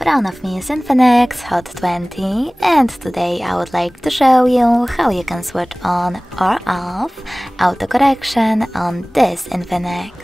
Frown of me is Infinix Hot 20 and today I would like to show you how you can switch on or off autocorrection on this Infinix.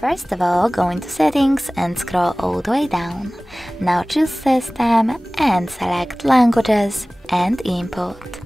First of all, go into settings and scroll all the way down. Now choose system and select languages and input.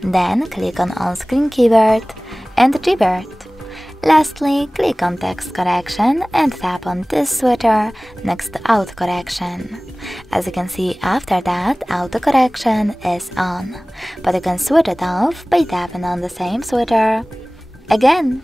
Then click on on-screen keyboard and Gboard. Lastly, click on text correction and tap on this switcher next to auto correction. As you can see after that, auto correction is on, but you can switch it off by tapping on the same switcher again.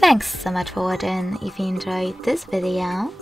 Thanks so much for watching. If you enjoyed this video,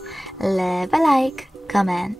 leave a like, comment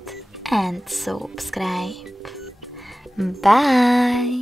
and subscribe. Bye!